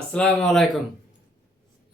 আসসালামু আলাইকুম।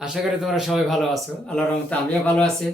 আশা করি তোমরা সবাই ভালো আছো। আল্লাহর রহমতে আমিও ভালো আছি।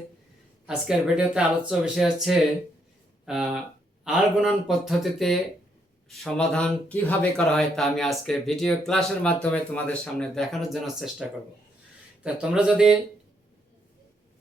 আজকের ভিডিওতে আলোচ্য বিষয় হচ্ছে আর গুণন পদ্ধতিতে সমাধান কীভাবে করা হয় তা আমি আজকে ভিডিও ক্লাসের মাধ্যমে তোমাদের সামনে দেখানোর জন্য চেষ্টা করব। তা তোমরা যদি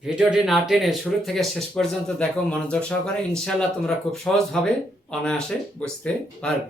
ভিডিওটি না টেনে শুরু থেকে শেষ পর্যন্ত দেখো, মনোযোগ সহকারে ইনশাল্লাহ তোমরা খুব সহজভাবে অনায়াসে বুঝতে পারবে।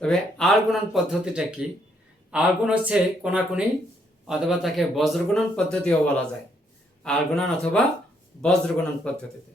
তবে আর গুণন পদ্ধতিটা কি? আগুন হচ্ছে কোনাকুনি অথবা তাকে বজ্রগুণন পদ্ধতিও বলা যায়। আলগুণন অথবা বজ্রগুণন পদ্ধতিতে।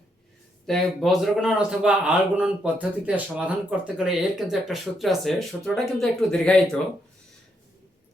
তাই বজ্রগুণন অথবা আলগুণন পদ্ধতিতে সমাধান করতে গেলে এর কিন্তু একটা সূত্র আছে। সূত্রটা কিন্তু একটু দীর্ঘায়িত।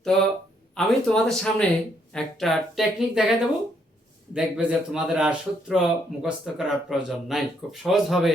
তো আমি তোমাদের সামনে একটা টেকনিক দেখাই দেবো। দেখবে যে তোমাদের আর সূত্র মুখস্থ করার প্রয়োজন নাই। খুব সহজভাবে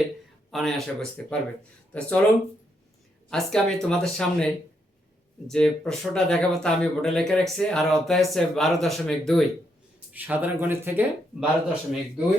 অনায়াসে বুঝতে পারবে। তো চলো আজকে আমি তোমাদের সামনে যে প্রশ্নটা দেখাবো তা আমি বোর্ডে লিখে রাখছি। আর অধ্যায় হচ্ছে বারো দশমিক দুই। সাধারণ গণিত থেকে বারো দশমিক দুই।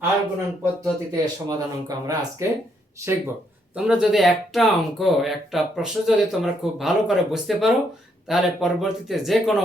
আর গুণন পদ্ধতিতে সমাধান অঙ্ক আমরা আজকে শিখব। তোমরা যদি একটা অঙ্ক, একটা প্রশ্ন যদি তোমরা খুব ভালো করে বুঝতে পারো, তাহলে পরবর্তীতে যে কোনো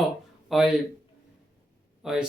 ওই ওই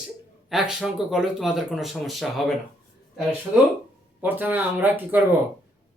এক সংখ্যক হলেও তোমাদের কোনো সমস্যা হবে না। তাহলে শুধু প্রথমে আমরা কি করব?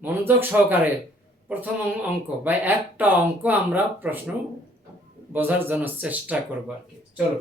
মনোযোগ সহকারে প্রথম অঙ্ক, বা একটা অঙ্ক আমরা প্রশ্ন বোঝার জন্য চেষ্টা করব আর কি। চলো।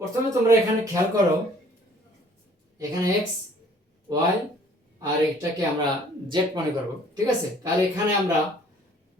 প্রথমে তোমরা এখানে খেয়াল করো, এখানে এক্স ওয়াই আর এটাকে আমরা জেড মনে করব, ঠিক আছে? তাহলে এখানে আমরা,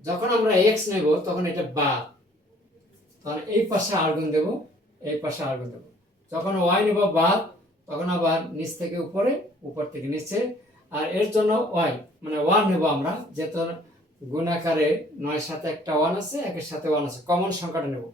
যখন আমরা এক্স নেব, তখন এটা বাদ তখন এই পাশে আর্গুন দেব, এই পাশে আর্গুন দেব। যখন ওয়াই নেব বাদ তখন আবার নিচ থেকে উপরে, উপর থেকে নিচে। আর এর জন্য ওয়াই মানে ওয়ান নেব আমরা, যেহেতু গুণাকারে নয় সাথে একটা ওয়ান আছে, একের সাথে ওয়ান আছে, কমন সংখ্যাটা নেব।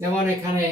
যেমন এখানে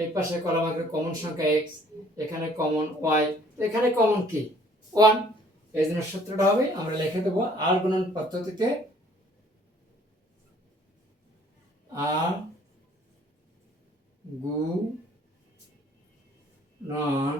এই পাশে কলম আঁকলে কমন সংখ্যা এক্স এখানে কমন ওয়াই এখানে কমন কি? ওয়ান। এই জন্য সূত্রটা হবে, আমরা লিখে দেবো আর গুণন পদ্ধতিতে আর গু নন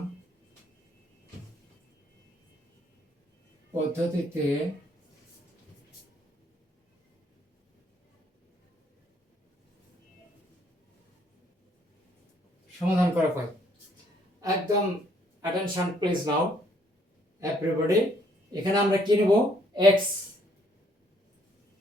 পদ্ধতিতে সমাধান করা হয়। একদম অ্যাটেনশন প্লিজ নাও এভরিবডি এখানে আমরা কি নেব? এক্স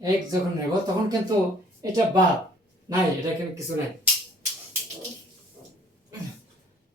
এক্স যখন নেব, তখন কিন্তু এটা বাদ। নাই এটা কিন্তু কিছু নাই।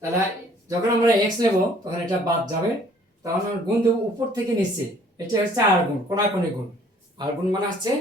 তাহলে যখন আমরা এক্স নেব, তখন এটা বাদ যাবে। তখন আমরা গুণ দেবো উপর থেকে নিচ্ছে এটা হচ্ছে আর গুণ কোনাকুনি গুণ। আর গুণ মানে হচ্ছে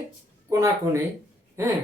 কোনাকুনি হ্যাঁ?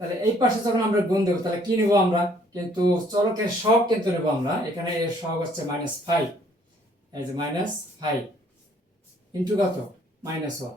তাহলে এই পাশে যখন আমরা গুণ দেবো, তাহলে কি নেব আমরা? কিন্তু চলকের সব কিন্তু নেব আমরা। এখানে এর সব হচ্ছে মাইনাস ফাইভ যে মাইনাস ফাইভ ইন্টু কত? মাইনাস ওয়ান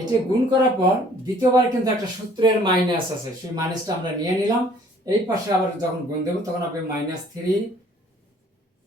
এটি গুণ করার পর দ্বিতীয়বার কিন্তু একটা সূত্রের মাইনাস আছে। সেই মাইনাসটা আমরা নিয়ে নিলাম। এই পাশে আবার যখন গুণ দেবো, তখন হবে মাইনাস থ্রি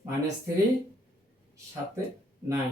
মাইনাস থ্রি সাথে নাইন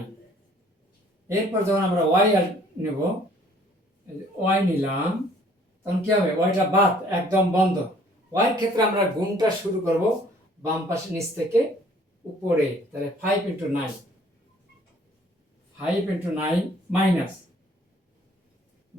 এরপর যখন আমরা ওয়াই নেব ওয়াই নিলাম, তখন কী হবে? ওয়াইটা বাদ, একদম বন্ধ। ওয়াইয়ের ক্ষেত্রে আমরা গুণটা শুরু করব বাম পাশে নিচ থেকে উপরে। তাহলে five into nine five into nine minus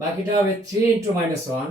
বাকিটা হবে three into minus one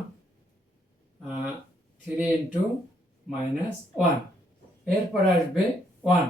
three into minus one এরপরে আসবে ওয়ান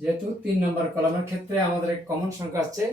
যেহেতু তিন নম্বর কলমের ক্ষেত্রে আমাদের কমন সংখ্যা আছে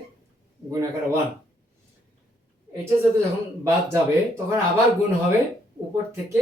গুণাকার ওয়ান এটা যদি যখন বাদ যাবে, তখন আবার গুণ হবে উপর থেকে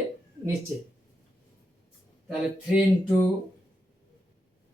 নিচে। তাহলে থ্রি ইন্টু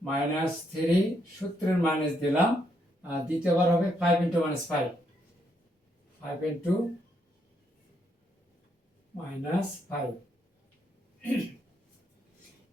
মাইনাস থ্রি সূত্রের মাইনাস দিলাম, আর দ্বিতীয়বার হবে five into minus five five into minus five.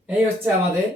এই হচ্ছে আমাদের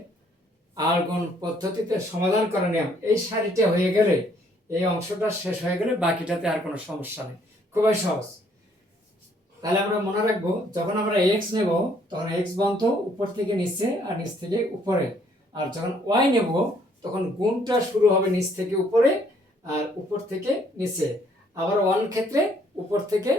আর্গন পদ্ধতিতে সমাধান করা নিয়ম। এই সারিটা হয়ে গেলে, এই অংশটা শেষ হয়ে গেলে বাকিটাতে আর কোনো সমস্যা নেই। খুবই সহজ। তাহলে আমরা মনে রাখব, যখন আমরা এক্স নেব, তখন এক্স বন্ধ উপর থেকে নিচে আর নিচ থেকে উপরে। আর যখন ওয়াই নেব, তখন গুণটা শুরু হবে নিচ থেকে উপরে আর উপর থেকে নিচে। আবার ওয়ান ক্ষেত্রে উপর থেকে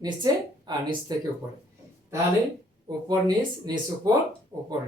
নিচে আর নিচ থেকে উপরে। তাহলে উপর নিচ নিচ উপর উপর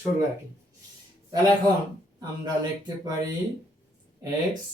শুরু আর কি। তাহলে এখন আমরা লিখতে পারি এক্স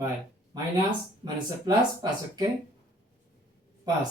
বাই মাইনাস মাইনাসে প্লাস পাঁচ ওকে পাঁচ।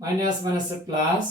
মাইনাস মাইনাসে প্লাস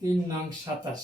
তিন নং সাতাশ।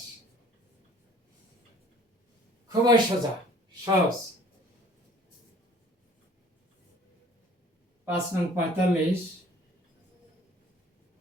খুবই সোজা, সহজ। পাঁচ নং পঁয়তাল্লিশ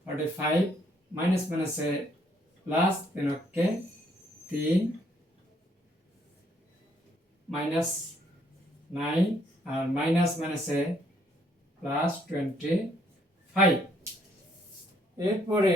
ফর্টি ফাইভ মাইনাস মাইনাসে প্লাস তিন ওকে তিন মাইনাস নাইন আর মাইনাস মাইনাসে প্লাস টোয়েন্টি ফাইভ এরপরে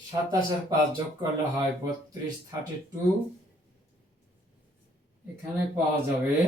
সাতাশ আর পাঁচ যোগ করলে হয় বত্রিশ থার্টি টু এখানে পাওয়া যাবে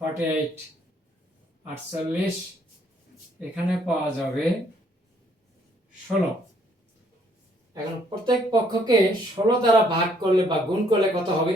ফর্টি এইট আটচল্লিশ এখানে পাওয়া যাবে ষোলো। এখন প্রত্যেক পক্ষকে ষোলো দ্বারা ভাগ করলে বা গুণ করলে কত হবে?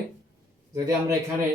যদি আমরা এখানে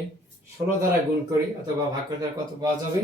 ষোলো দ্বারা গুণ করি অথবা ভাগ তাহলে কত পাওয়া যাবে?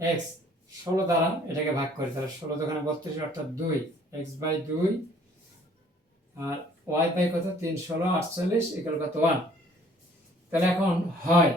এক্স ষোলো দ্বারা এটাকে ভাগ করি, তাহলে ষোলো দোকানে বত্রিশ, অর্থাৎ দুই। এক্স বাই দুই, আর ওয়াই বাই কত? তিন, ষোলো, আটচল্লিশ এগুলো কত? ওয়ান তাহলে এখন হয়।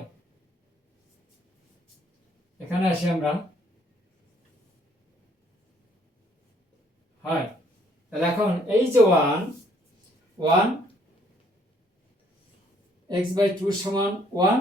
এখানে আসি আমরা। হয়। তাহলে এখন এই যে one one X by two সমান ওয়ান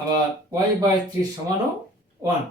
আবার ওয়াই বাই থ্রি সমানও ওয়ান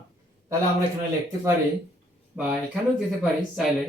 তাহলে আমরা এখানে লিখতে পারি বা এখানেও দিতে পারি চাইলে।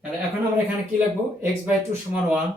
তাহলে এখন আমরা এখানে কি লিখব? এক্স বাই টু সমান ওয়ান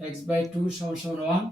এক্স বাই টু সমান সমান ওয়ান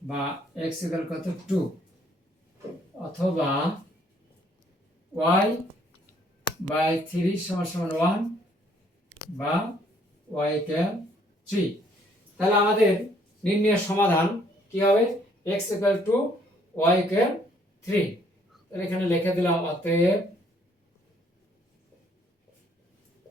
বা এক্স ইকাল কত টু অথবা ওয়াই বাই থ্রি সমান সমান ওয়ান বা ওয়াই ইকুয়াল থ্রি তাহলে আমাদের নির্ণয়ের সমাধান কি হবে? X equal two Y equal three তাহলে এখানে লিখে দিলাম, অতএব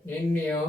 নির্ণয়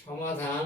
সমাধান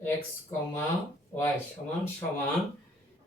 এক্স কমা ওয়াই সমান সমান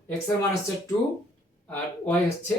এক্সের মান হচ্ছে টু আর ওয়াই হচ্ছে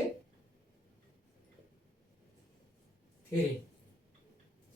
থ্রি।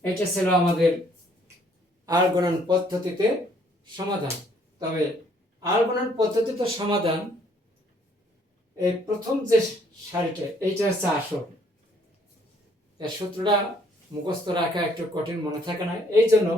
এটা ছিল আমাদের আর গণন পদ্ধতিতে সমাধান। তবে আর গণন পদ্ধতিতে সমাধান এই প্রথম যে সারিটা, এইটা হচ্ছে আসল। সূত্রটা মুখস্থ রাখা একটু কঠিন মনে থাকে না। এই জন্য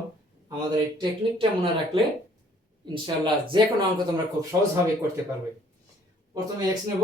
আমাদের এই টেকনিকটা মনে রাখলে ইনশাল্লাহ যে কোনো অঙ্ক তোমরা খুব সহজভাবে করতে পারবে। প্রথমে এক্স নেব।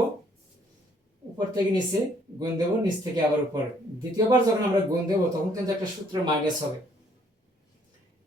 উপর থেকে নিচে গুণ দেবো, নিচ থেকে আবার উপরে। দ্বিতীয়বার যখন আমরা গুণ দেবো, তখন কিন্তু একটা সূত্র মাইনাস হবে।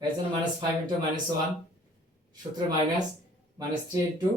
এর জন্য minus five into minus one সূত্র minus minus three into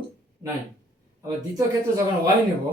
nine আবার দ্বিতীয় ক্ষেত্রে যখন ওয়াই নেব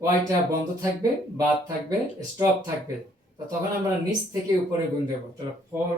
ওয়াইটা বন্ধ থাকবে, বাদ থাকবে স্টপ থাকবে। তো তখন আমরা নিচ থেকে উপরে গুণ দেবো। তাহলে four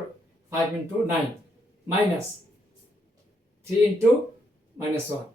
five into nine minus three into minus one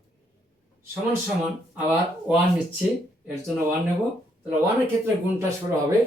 সমান সমান আবার ওয়ান নিচ্ছি। এর জন্য ওয়ান নেব। তাহলে ওয়ানের ক্ষেত্রে গুণটা শুরু হবে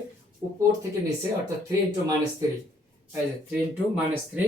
উপর থেকে নিচে, অর্থাৎ থ্রি ইন্টু মাইনাস থ্রি এই থ্রি ইন্টু মাইনাস থ্রি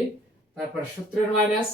তারপর সূত্রের মাইনাস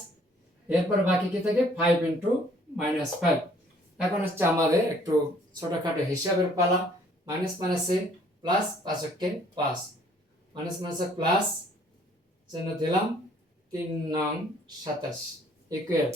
এরপর বাকি কি থাকে? ফাইভ ইন্টু মাইনাস ফাইভ এখন হচ্ছে আমাদের একটু ছোটোখাটো হিসাবের পালা। মাইনাস মাইনাসে প্লাস পাঁচকে পাঁচ মাইনাস মাইনাসে প্লাস জন্য দিলাম তিন নং সাতাশ। ইকুয়াল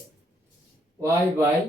ওয়াই বাই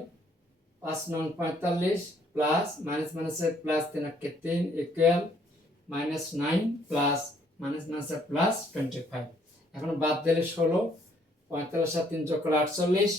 পাঁচ নং পঁয়তাল্লিশ প্লাস মাইনাস মাইনাসে প্লাস তিন একে তিন equal minus nine plus minus মাইনাসে প্লাস টোয়েন্টি ফাইভ এখন বাদ দিলে ষোলো, পঁয়তাল্লিশ আর তিন করলে আটচল্লিশ,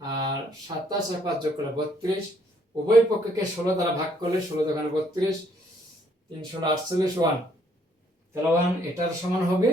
আর সাতাশ পাঁচ যোগ বত্রিশ। উভয় পক্ষকে ষোলো দ্বারা ভাগ করলে ষোলো দোকানে বত্রিশ, তিন ষোলো আটচল্লিশ ওয়ান তাহলে ওয়ান এটার সমান হবে,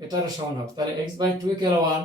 এটারও সমান হবে। তাহলে X by two equal one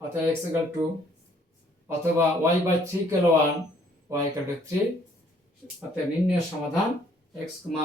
অর্থাৎ এক্স ইকাল টু অথবা Y by three equal one Y equal to three অর্থাৎ নির্ণয়ের সমাধান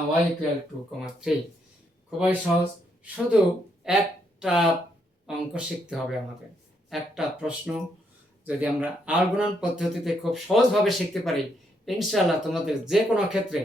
Y equal two comma three খুবই সহজ। শুধু একটা অঙ্ক শিখতে হবে আমাদের। একটা প্রশ্ন। যদি আমরা আর্গুণন পদ্ধতিতে খুব সহজভাবে শিখতে পারি, ইনশাআল্লাহ তোমাদের যে কোনো ক্ষেত্রে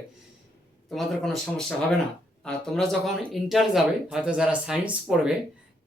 তোমাদের কোনো সমস্যা হবে না। আর তোমরা যখন ইন্টার যাবে, হয়তো যারা সায়েন্স পড়বে,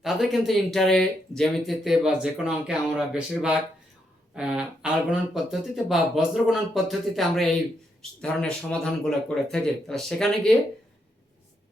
তাদের কিন্তু ইন্টারে জ্যামিতিতে বা যে কোনো অঙ্কে আমরা বেশিরভাগ আর্গণন পদ্ধতিতে বা বজ্রগণন পদ্ধতিতে আমরা এই ধরনের সমাধানগুলো করে থাকি। তাহলে সেখানে গিয়ে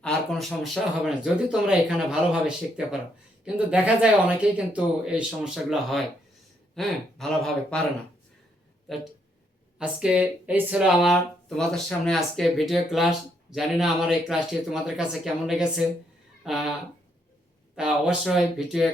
আর কোনো সমস্যা হবে না। যদি তোমরা এখানে ভালোভাবে শিখতে পারো। কিন্তু দেখা যায় অনেকেই কিন্তু এই সমস্যাগুলো হয়। হ্যাঁ ভালোভাবে পারে না। আজকে এই ছিল আমার, তোমাদের সামনে আজকে ভিডিও ক্লাস জানি না আমার এই ক্লাসটি তোমাদের কাছে কেমন লেগেছে। তা অবশ্যই ভিডিও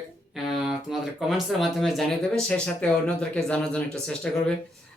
তোমাদের কমেন্টসের মাধ্যমে জানিয়ে দেবে, সেই সাথে অন্যদেরকে জানার জন্য একটু চেষ্টা করবে।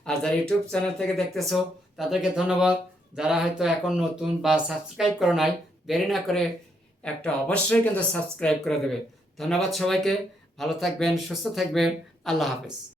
আর যারা ইউটিউব চ্যানেল থেকে দেখতেছো, তাদেরকে ধন্যবাদ। যারা হয়তো এখন নতুন বা সাবস্ক্রাইব করো নাই, দেরি না করে একটা অবশ্যই কিন্তু সাবস্ক্রাইব করে দেবে। ধন্যবাদ সবাইকে। ভালো থাকবেন, সুস্থ থাকবেন। আল্লাহ হাফেজ।